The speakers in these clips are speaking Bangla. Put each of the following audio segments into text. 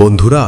বন্ধুরা,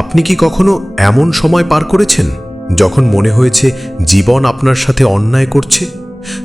আপনি কি কখনো এমন সময় পার করেছেন যখন মনে হয়েছে জীবন আপনার সাথে অন্যায় করছে?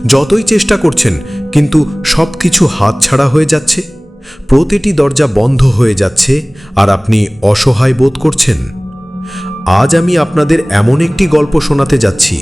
যতই চেষ্টা করছেন, কিন্তু সব কিছু হাতছাড়া হয়ে যাচ্ছে, প্রতিটি দরজা বন্ধ হয়ে যাচ্ছে আর আপনি অসহায় বোধ করছেন। আজ আমি আপনাদের এমন একটি গল্প শোনাতে যাচ্ছি,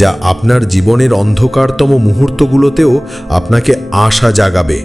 যা আপনার জীবনের অন্ধকারতম মুহূর্তগুলোতেও আপনাকে আশা জাগাবে।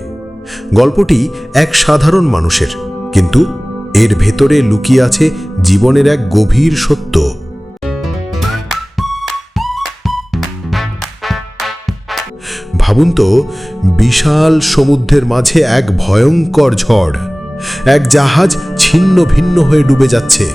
গল্পটি এক সাধারণ মানুষের, কিন্তু এর ভেতরে লুকিয়ে আছে জীবনের এক গভীর সত্য। ভাবুন তো, বিশাল সমুদ্রের মাঝে এক ভয়ঙ্কর ঝড়, এক জাহাজ ছিন্ন ভিন্ন হয়ে ডুবে যাচ্ছে।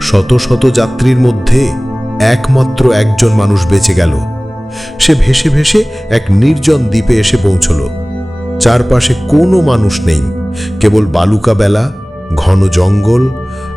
শত শত যাত্রীর মধ্যে একমাত্র একজন মানুষ বেঁচে গেল। সে ভেসে ভেসে এক নির্জন দ্বীপে এসে পৌঁছল। চারপাশে কোনো মানুষ নেই, কেবল বালুকা বেলা ঘন জঙ্গল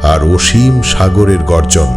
আর অসীম সাগরের গর্জন।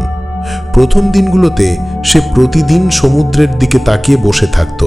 প্রথম দিনগুলোতে সে প্রতিদিন সমুদ্রের দিকে তাকিয়ে বসে থাকত।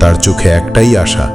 তার চোখে একটাই আশা,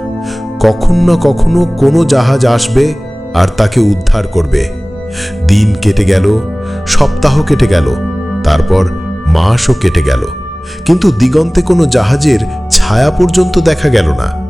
কখন না কখনো কোনো জাহাজ আসবে আর তাকে উদ্ধার করবে। দিন কেটে গেল, সপ্তাহ কেটে গেল, তারপর মাসও কেটে গেল। কিন্তু দিগন্তে কোনো জাহাজের ছায়া পর্যন্ত দেখা গেল না।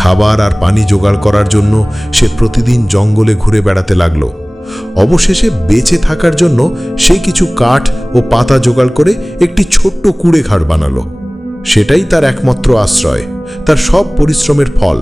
খাবার আর পানি জোগাড় করার জন্য সে প্রতিদিন জঙ্গলে ঘুরে বেড়াতে লাগল। অবশেষে বেঁচে থাকার জন্য সে কিছু কাঠ ও পাতা জোগাড় করে একটি ছোট্ট কুড়ে ঘাট বানালো। সেটাই তার একমাত্র আশ্রয়, তার সব পরিশ্রমের ফল।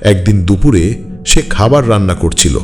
একদিন দুপুরে সে খাবার রান্না করছিল।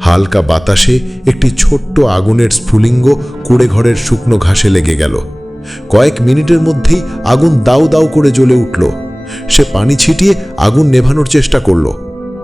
হালকা বাতাসে একটি ছোট্ট আগুনের স্ফুলিঙ্গ কুড়ে ঘরের শুকনো ঘাসে লেগে গেল। কয়েক মিনিটের মধ্যেই আগুন দাউ দাউ করে জ্বলে উঠল। সে পানি ছিটিয়ে আগুন নেভানোর চেষ্টা করল,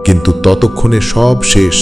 কিন্তু ততক্ষণে সব শেষ।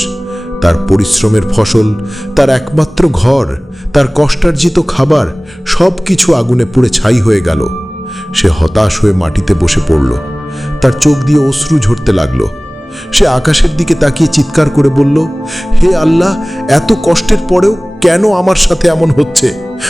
তার পরিশ্রমের ফসল, তার একমাত্র ঘর, তার কষ্টার্জিত খাবার সব কিছু আগুনে পুড়ে ছাই হয়ে গেল। সে হতাশ হয়ে মাটিতে বসে পড়ল। তার চোখ দিয়ে অশ্রু ঝরতে লাগল। সে আকাশের দিকে তাকিয়ে চিৎকার করে বলল, হে আল্লাহ, এত কষ্টের পরেও কেন আমার সাথে এমন হচ্ছে?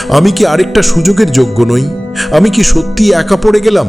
আমি কি আরেকটা সুযোগের যোগ্য নই? আমি কি সত্যি একা পড়ে গেলাম?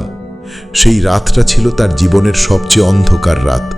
সেই রাতটা ছিল তার জীবনের সবচেয়ে অন্ধকার রাত।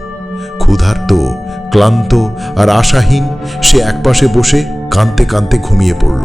ক্ষুধার্ত, ক্লান্ত আর আশাহীন, সে একপাশে বসে কাঁদতে কাঁদতে ঘুমিয়ে পড়ল।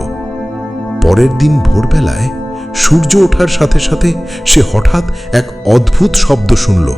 পরের দিন ভোরবেলায় সূর্য ওঠার সাথে সাথে সে হঠাৎ এক অদ্ভুত শব্দ শুনল।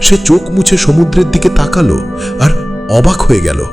সে চোখ মুছে সমুদ্রের দিকে তাকালো আর অবাক হয়ে গেল।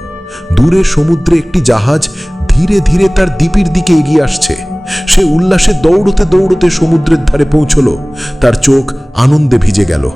দূরে সমুদ্রে একটি জাহাজ ধীরে ধীরে তার দ্বীপের দিকে এগিয়ে আসছে। সে উল্লাসে দৌড়তে দৌড়তে সমুদ্রের ধারে পৌঁছল। তার চোখ আনন্দে ভিজে গেল।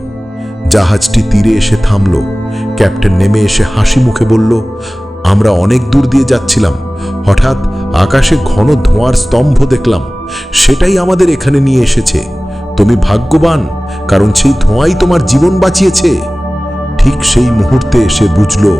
জাহাজটি তীরে এসে থামল। ক্যাপ্টেন নেমে এসে হাসি মুখে বলল, আমরা অনেক দূর দিয়ে যাচ্ছিলাম। হঠাৎ আকাশে ঘন ধোঁয়ার স্তম্ভ দেখলাম। সেটাই আমাদের এখানে নিয়ে এসেছে। তুমি ভাগ্যবান, কারণ সেই ধোঁয়াই তোমার জীবন বাঁচিয়েছে। ঠিক সেই মুহূর্তে সে বুঝল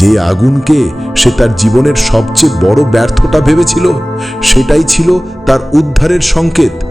যে আগুনকে সে তার জীবনের সবচেয়ে বড় ব্যর্থতা ভেবেছিল, সেটাই ছিল তার উদ্ধারের সংকেত।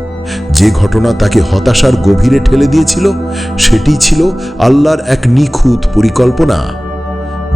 যে ঘটনা তাকে হতাশার গভীরে ঠেলে দিয়েছিল, সেটি ছিল আল্লাহর এক নিখুঁত পরিকল্পনা।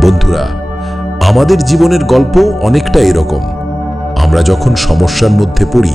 বন্ধুরা, আমাদের জীবনের গল্প অনেকটা এরকম। আমরা যখন সমস্যার মধ্যে পড়ি,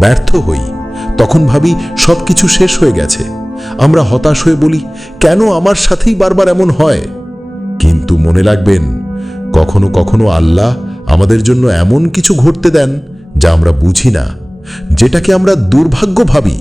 ব্যর্থ হই, তখন ভাবি সব কিছু শেষ হয়ে গেছে। আমরা হতাশ হয়ে বলি, কেন আমার সাথেই বারবার এমন হয়? কিন্তু মনে রাখবেন কখনো কখনো আল্লাহ আমাদের জন্য এমন কিছু ঘটতে দেন যা আমরা বুঝি না, যেটাকে আমরা দুর্ভাগ্য ভাবি।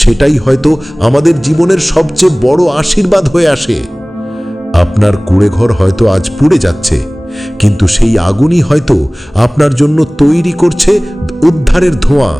সেটাই হয়তো আমাদের জীবনের সবচেয়ে বড় আশীর্বাদ হয়ে আসে। আপনার কুড়েঘর হয়তো আজ পুড়ে যাচ্ছে, কিন্তু সেই আগুনই হয়তো আপনার জন্য তৈরি করছে উদ্ধারের ধোঁয়া।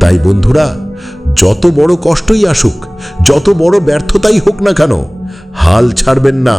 তাই বন্ধুরা, যত বড় কষ্টই আসুক, যত বড় ব্যর্থতাই হোক না কেন, হাল ছাড়বেন না,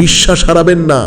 বিশ্বাস হারাবেন না।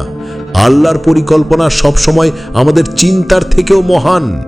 আল্লাহর পরিকল্পনা সবসময় আমাদের চিন্তার থেকেও মহান।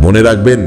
মনে রাখবেন,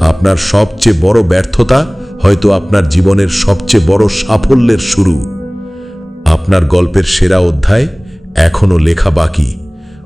আপনার সবচেয়ে বড় ব্যর্থতা হয়তো আপনার জীবনের সবচেয়ে বড় সাফল্যের শুরু। আপনার গল্পের সেরা অধ্যায় এখনও লেখা বাকি।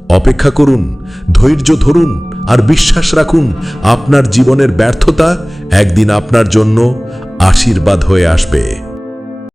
অপেক্ষা করুন, ধৈর্য ধরুন আর বিশ্বাস রাখুন, আপনার জীবনের ব্যর্থতা একদিন আপনার জন্য আশীর্বাদ হয়ে আসবে।